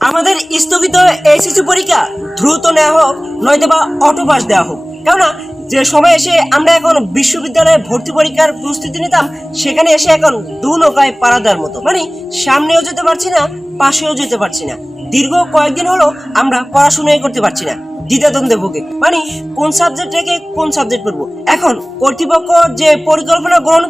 আমাদের স্থগিত এসএসসি পরীক্ষা দ্রুত নেওয়া হোক, নয়তো বা অটো পাস দেওয়া হোক। কেননা, যে সময় এসে আমরা এখন বিশ্ববিদ্যালয়ে ভর্তি পরীক্ষার প্রস্তুতি নিতাম, সেখানে এসে এখন দু নৌকায় পাড়া দেওয়ার মতো। মানে সামনেও যেতে পারছি না, পাশেও যেতে পারছি না। দীর্ঘ কয়েকদিন হলো আমরা পড়াশুনোই করতে পারছি না। দ্বিধাদ্বন্দ্বে ভোগে মানে কোন সাবজেক্ট রেখে কোন সাবজেক্ট পড়ব? এখন কর্তৃপক্ষ যে পরিকল্পনা গ্রহণ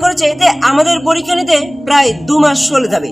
করেছে, এতে আমাদের পরীক্ষা নিতে প্রায় দু মাস চলে যাবে।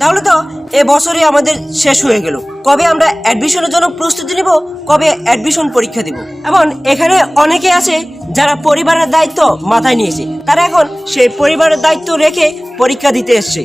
তাহলে তো এ বছরই আমাদের শেষ হয়ে গেল। কবে আমরা অ্যাডমিশনের জন্য প্রস্তুতি নিব, কবে অ্যাডমিশন পরীক্ষা দিব? এবং এখানে অনেকে আছে যারা পরিবারের দায়িত্ব মাথায় নিয়েছে। তারা এখন সেই পরিবারের দায়িত্ব রেখে পরীক্ষা দিতে এসছে।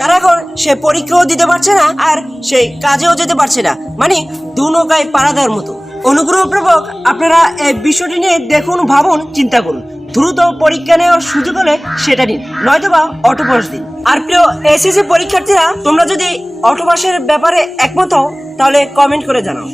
তারা এখন সে পরীক্ষাও দিতে পারছে না, আর সেই কাজেও যেতে পারছে না। মানে দু নৌকায় পাড়া দেওয়ার মতো। অনুগ্রহপূর্বক আপনারা এই বিষয়টি নিয়ে দেখুন, ভাবুন, চিন্তা করুন। দ্রুত পরীক্ষা নেওয়ার সুযোগ হলে সেটা নিন, নয়তোবা অটোপাস দিন। আর প্রিয় এসএসসি পরীক্ষার্থীরা, তোমরা যদি অটোপাসের ব্যাপারে একমত হও, তাহলে কমেন্ট করে জানাও।